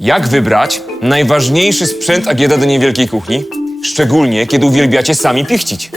Jak wybrać najważniejszy sprzęt AGD do niewielkiej kuchni? Szczególnie, kiedy uwielbiacie sami pichcić.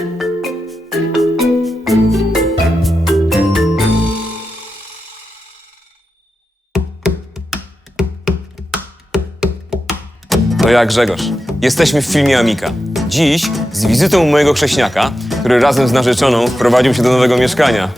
To jak Grzegorz. Jesteśmy w filmie Amika. Dziś z wizytą mojego chrześniaka, który razem z narzeczoną wprowadził się do nowego mieszkania.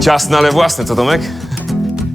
Ciasne, ale własne, co Tomek?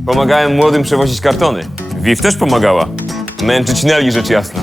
Pomagałem młodym przewozić kartony. Viv też pomagała. Męczyć Nelly, rzecz jasna.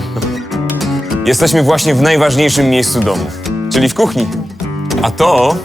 Jesteśmy właśnie w najważniejszym miejscu domu, czyli w kuchni. A to,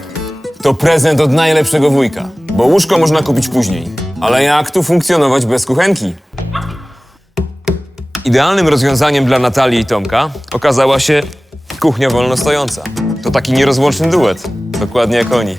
to prezent od najlepszego wujka, bo łóżko można kupić później. Ale jak tu funkcjonować bez kuchenki? Idealnym rozwiązaniem dla Natalii i Tomka okazała się kuchnia wolnostojąca. To taki nierozłączny duet, dokładnie jak oni.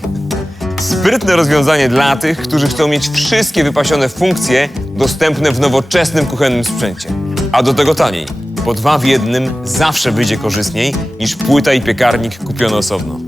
Sprytne rozwiązanie dla tych, którzy chcą mieć wszystkie wypasione funkcje dostępne w nowoczesnym kuchennym sprzęcie. A do tego taniej. Po dwa w jednym zawsze wyjdzie korzystniej niż płyta i piekarnik kupione osobno.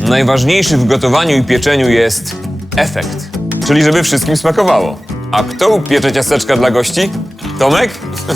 Najważniejszy w gotowaniu i pieczeniu jest efekt, czyli żeby wszystkim smakowało. A kto upiecze ciasteczka dla gości? Tomek?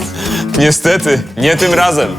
Niestety, nie tym razem.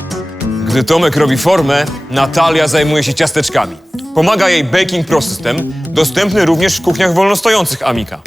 Gdy Tomek robi formę, Natalia zajmuje się ciasteczkami. Pomaga jej Baking Pro System, dostępny również w kuchniach wolnostojących Amika.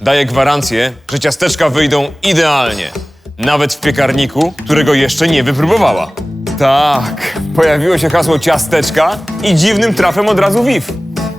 Daje gwarancję, że ciasteczka wyjdą idealnie. Nawet w piekarniku, którego jeszcze nie wypróbowała. Tak, pojawiło się hasło ciasteczka i dziwnym trafem od razu Viv.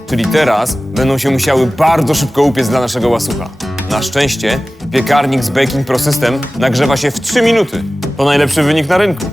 Czyli teraz będą się musiały bardzo szybko upiec dla naszego łasucha. Na szczęście piekarnik z Baking Pro System nagrzewa się w 3 minuty. To najlepszy wynik na rynku.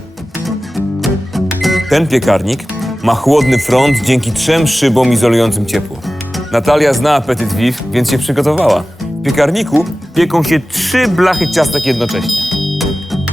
Ten piekarnik ma chłodny front dzięki trzem szybom izolującym ciepło. Natalia zna apetyt Viv, więc się przygotowała. W piekarniku pieką się trzy blachy ciastek jednocześnie.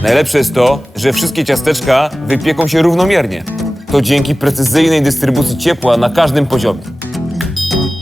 Najlepsze jest to, że wszystkie ciasteczka wypieką się równomiernie. To dzięki precyzyjnej dystrybucji ciepła na każdym poziomie.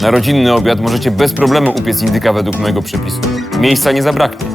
Na rodzinny obiad możecie bez problemu upiec indyka według mojego przepisu. Miejsca nie zabraknie.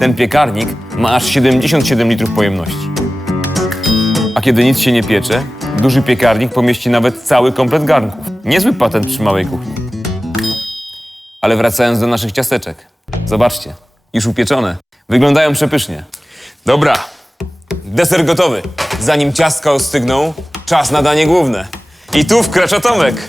Ten piekarnik ma aż 77 litrów pojemności. A kiedy nic się nie piecze, duży piekarnik pomieści nawet cały komplet garnków. Niezły patent przy małej kuchni. Ale wracając do naszych ciasteczek. Zobaczcie, już upieczone. Wyglądają przepysznie. Dobra, deser gotowy. Zanim ciastka ostygną, czas na danie główne. I tu wkracza Tomek.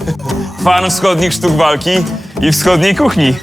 Fan wschodnich sztuk walki i wschodniej kuchni.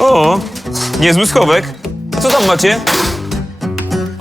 O, niezły schowek. Co tam macie?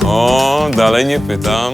O, dalej nie pytam.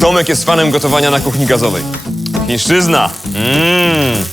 Tomek jest fanem gotowania na kuchni gazowej. Chińszczyzna. Mmm,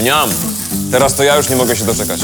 mniam. Teraz to ja już nie mogę się doczekać.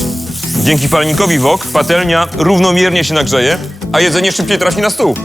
Dzięki palnikowi wok patelnia równomiernie się nagrzeje, a jedzenie szybciej trafi na stół.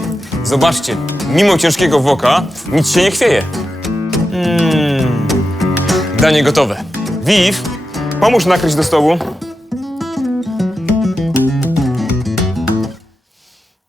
Zobaczcie, mimo ciężkiego woka nic się nie chwieje. Mmm. Danie gotowe. Viv, pomóż nakryć do stołu.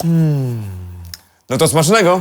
Mm. No to smacznego.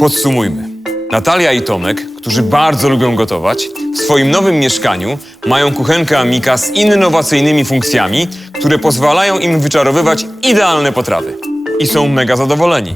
Podsumujmy. Natalia i Tomek, którzy bardzo lubią gotować, w swoim nowym mieszkaniu mają kuchenkę Amika z innowacyjnymi funkcjami, które pozwalają im wyczarowywać idealne potrawy. I są mega zadowoleni.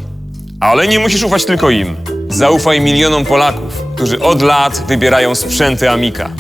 Ale nie musisz ufać tylko im. Zaufaj milionom Polaków, którzy od lat wybierają sprzęty Amika.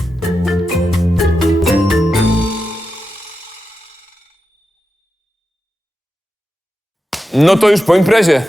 No to już po imprezie.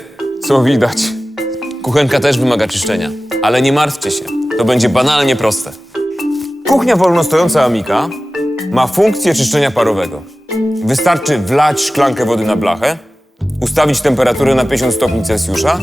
Co widać. Kuchenka też wymaga czyszczenia, ale nie martwcie się, to będzie banalnie proste. Kuchnia wolnostojąca Amika ma funkcję czyszczenia parowego. Wystarczy wlać szklankę wody na blachę, ustawić temperaturę na 50 stopni Celsjusza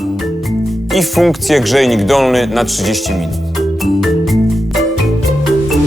i funkcję grzejnik dolny na 30 minut.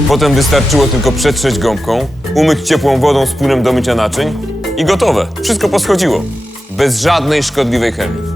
Potem wystarczyło tylko przetrzeć gąbką, umyć ciepłą wodą z płynem do mycia naczyń i gotowe. Wszystko poschodziło. Bez żadnej szkodliwej chemii.